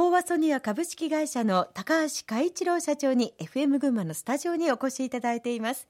東和ソニア株式会社の高橋海一郎社長に FM 群馬のスタジオにお越しいただいています。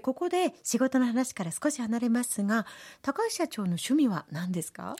ここで仕事の話から少し離れますが高橋社長の趣味は何ですか、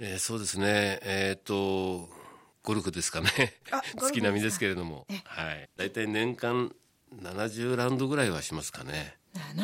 えー、そうですね。えっ、とゴルフですかね。好きな身ですけれども。はい。大体年間70ラウンドぐらいはしますかね。70ラ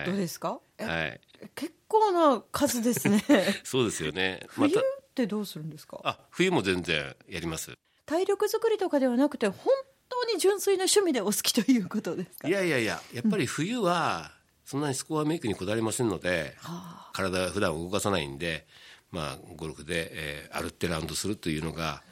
ウンド？ですか、はい、はい、結構な数ですね。そうですよね。冬ってどうするんですか？あ冬も全然やります。体力作りとかではなくて本当に純粋な趣味でお好きということですか？いやいやいややっぱり冬はそんなにスコアメイクにこだわりませんので、うん、体普段動かさないんでまあゴルフで、えー、歩ってラウンドするというのが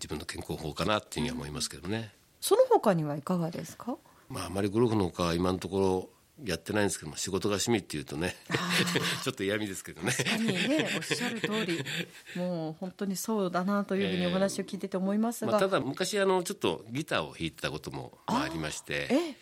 自分の健康法かなっていうふうに思いますけどね。その他にはいかがですか？まああまりゴルフのほかは今のところやってないんですけども仕事が趣味っていうとね ちょっと嫌味ですけどね。確かにねおっしゃる通り もう本当にそうだなというふうにお話を聞いてて思いますが、えーまあ、ただ昔あのちょっとギターを弾いてたこともありまして。え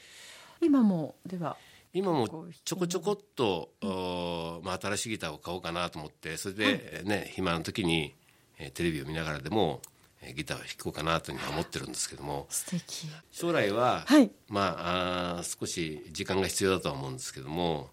今もでは今もちょこちょこっと、うん、まあ、新しいギターを買おうかなと思ってそれでね、はい、暇の時に、えー、テレビを見ながらでもギターを弾こうかなというふうに思ってるんですけども。将来は、はい、まああ少し時間が必要だとは思うんですけども、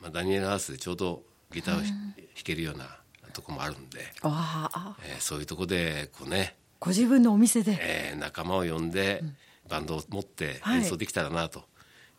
まあ、ダニエルハウスでちょうどギターを弾けるようなとこもあるんで、えー、そういうとこでこうね。ご自分のお店で、えー、仲間を呼んで、バンドを持って演奏できたらなと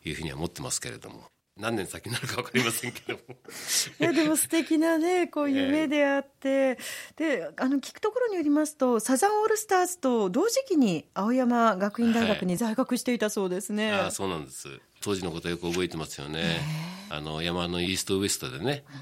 いうふうには思ってますけれども。何年先になるか分かりませんけども。いやでも素敵なね こう夢であって、えー、であの聞くところによりますとサザンオールスターズと同時期に青山学院大学に在学していたそうですね、はい、あそうなんです。当時のことよく覚えてますよね、えー、あの山のイーストウエストでね、うん、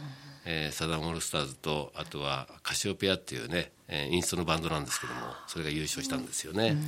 えー、サザンオールスターズとあとはカシオペアっていうね、えー、インストのバンドなんですけどもそれが優勝したんですよね、うん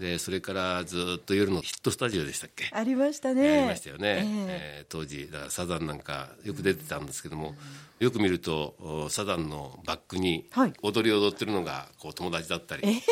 でそれからずっと夜のヒットスタジオでしたっけ？ありましたね。ありましたよね、えー、えー、当時だからサザンなんかよく出てたんですけども、うん、よく見るとサザンのバックに踊り踊ってるのがこう友達だったり、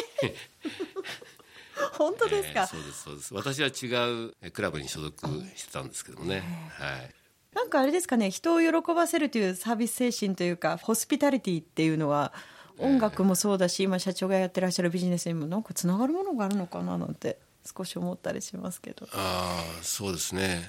本当ですか、えー、そうですそうです。私は違うクラブに所属してたんですけどもね、はい。なんかあれですかね人を喜ばせるというサービス精神というかホスピタリティっていうのは音楽もそうだし今社長がやってらっしゃるビジネスにもなんかつながるものがあるのかななんて少し思ったりしますけど。ああそうですね。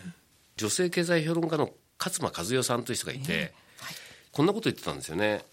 女性経済評論家の勝間和代さんという人がいて、えーはい、こんなこと言ってたんですよね。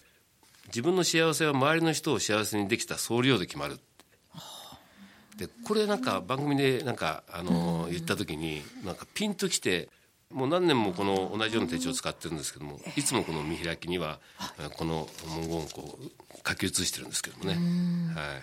自分の幸せは周りの人を幸せにできた総量で決まるでこれなんか番組でなんかあの言った時になんかピンときてもう何年もこの同じような手帳を使ってるんですけどもいつもこの見開きにはこの文言をこう書き写してるんですけどもね、はい、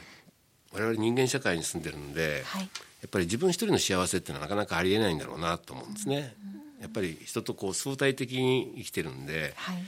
我々人間社会に住んでるんで、はい、やっぱり自分一人の幸せっていうのはなかなかありえないんだろうなと思うんですね。やっぱり人とこう相対的に生きてるんで、はい、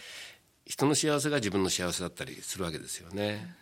人の幸せが自分の幸せだったりするわけですよね。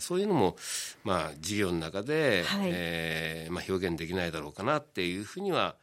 そういうのも、まあ、事業の中で、はい、えー、まあ、表現できないだろうかなっていうふうには、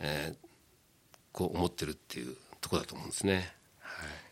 えー、こう思ってるっていうとこだと思うんですね。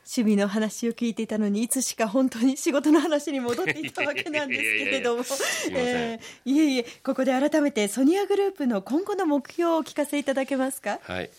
趣味の話を聞いていたのにいつしか本当に仕事の話に戻っていったわけなんですけれども。いえいえいえここで改めてソニアグループの今後の目標をお聞かせいただけますか？はい。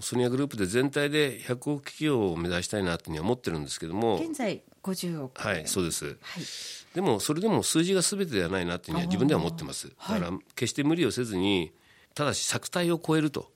ソニアグループで全体で100億企業を目指したいなというふうに思ってるんですけども。現在50億。はいそうです、はい、でもそれでも数字が全てではないなというふうには自分では思ってます。だから決して無理をせずにただし作体を超えると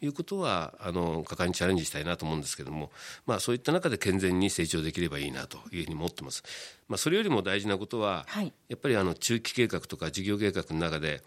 いうことはあの果敢にチャレンジしたいなと思うんですけども、まあ、そういった中で健全に成長できればいいなというふうに思ってます。まあ、それよりも大事なことは、はい、やっぱりあの中期計画とか事業計画の中で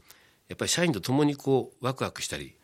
やっぱり社員と共にこうワクワクしたり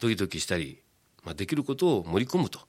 ドキドキしたり、まあ、できることを盛り込むと、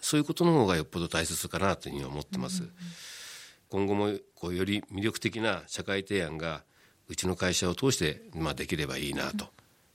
そういうことの方がよっぽど大切かなというふうに思ってます。今後もこうより魅力的な社会提案がうちの会社を通して、まあ、できればいいなと。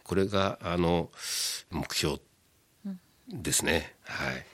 これがあの目標ですね。はい。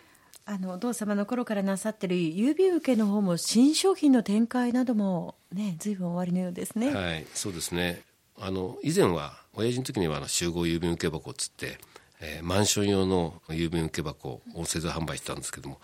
あのお父様の頃からなさってる郵便受けの方も新商品の展開などもね随分終わりのようですね。はい、そうですね。あの以前は親父の時にはあの集合郵便受け箱っつって。えー、マンション用の郵便受け箱を製造販売してたんですけども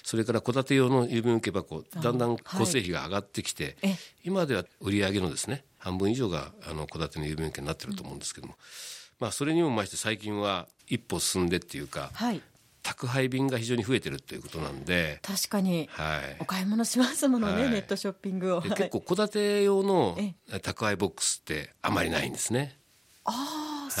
それから戸建て用の郵便受け箱だんだん構成費が上がってきて、はい、今では売り上げのですね半分以上があの戸建ての郵便受けになってると思うんですけども、うんまあ、それにもまして最近は一歩進んでっていうか、はい、宅配便が非常に増えてるということなんで、確かに。はい。お買い物しますものね、はい。ネットショッピングを、結構戸建て用のえ宅配ボックスってあまりないんですね。ああ、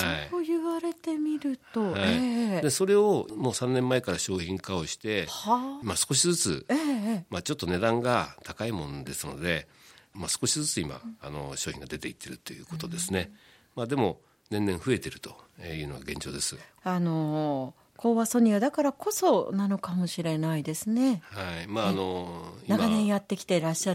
はい。そう言われてみると、はい。ええ。でそれをもう3年前から商品化をして、はあ。まあ、少しずつええええ。まあ、ちょっと値段が高いもんですので、まあ、少しずつ今あの商品が出ていってるということですね、まあ、でも年々増えてるというのが現状です、あのーコーワソニアだからこそなのかもしれないですね。はい。まああの今長年やってきていらっしゃ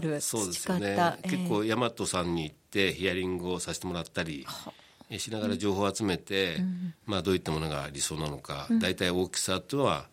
るそうです培よね結構大和さんに行ってヒアリングをさせてもらったりえしながら情報を集めて、まあ、どういったものが理想なのか、大体大きさとは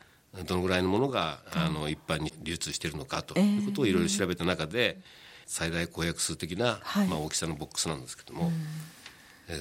どのぐらいのものが、あの一般に流通しているのかということをいろいろ調べた中で、最大公約数的な、はい。まあ、大きさのボックスなんですけども、えー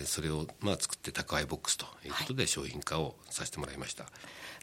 それを、まあ、作って宅配ボックスということで商品化をさせてもらいました。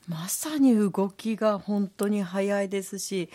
まさに動きが本当に早いですし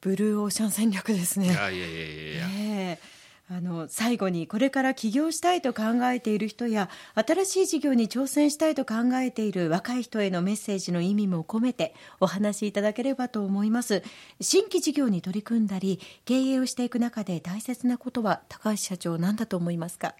ブルーオーシャン戦略ですね。いやいやいやいやいや、ええ。あの最後にこれから起業したいと考えている人や新しい事業に挑戦したいと考えている若い人へのメッセージの意味も込めてお話しいただければと思います。新規事業に取り組んだり経営をしていく中で大切なことは高橋社長何だと思いますか？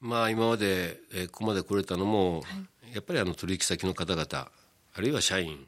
まあ、今まで、えーここまで来れたのも、やっぱりあの取引先の方々あるいは社員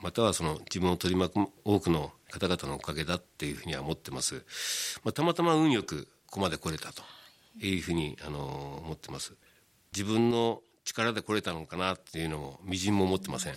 またはその自分を取り巻く多くの方々のおかげだっていうふうには思ってます、まあ、たまたま運よくここまで来れたというふうに、あの思ってます。自分の力で来れたのかなっていうのもみじんも思ってません。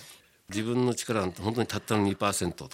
自分の力は本当にたったの2%と、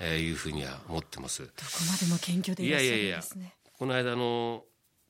えーいうふうには思ってます。どこまでも謙虚でいらっしゃるんいやいやいやですねこの間あの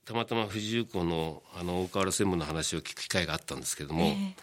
たまたま富士重工のあの大河原専務の話を聞く機会があったんですけれども、ええ。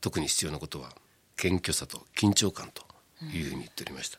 特に必要なことは謙虚さと緊張感というふうに言っておりました、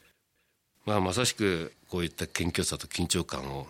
まあまさしくこういった謙虚さと緊張感を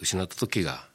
失った時が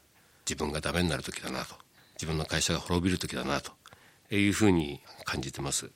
自分がダメになる時だなと自分の会社が滅びる時だなというふうに感じてます。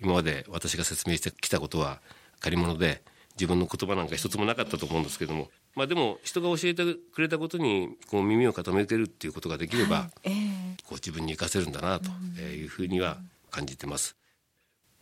今まで私が説明してきたことは借り物で自分の言葉なんか一つもなかったと思うんですけどもまあでも人が教えてくれたことにこう耳を傾けるっていうことができれば、ええこう自分に生かせるんだなというふうには感じてます。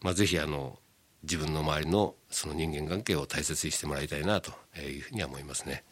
まあ、ぜひあの自分の周りのその人間関係を大切にしてもらいたいなというふうには思いますね。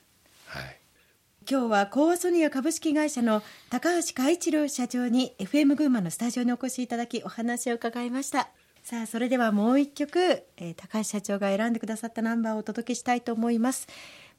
はい。今日はコーワソニア株式会社の高橋海一郎社長に FM 群馬のスタジオにお越しいただきお話を伺いましたさあそれではもう一曲、えー高橋社長が選んでくださったナンバーをお届けしたいと思います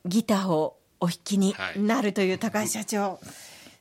ギターをお弾きになるという高橋社長、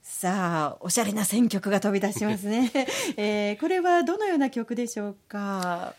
さあおしゃれな選曲が飛び出しますね、えーこれはどのような曲でしょうか？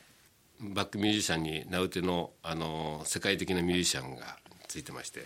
バックミュージシャンに名うてのあの世界的なミュージシャンがついてまして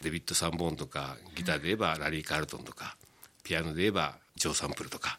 デビッド・サンボーンとかギターで言えばラリー・カールトンとかピアノで言えばジョー・サンプルとか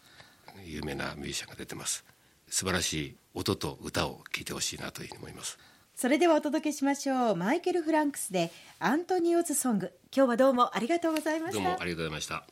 有名なミュージシャンが出てます。素晴らしい音と歌を聴いてほしいなというふうに思いますそれではお届けしましょう。マイケル・フランクスでアントニオズソング。今日はどうもありがとうございました。どうもありがとうございました。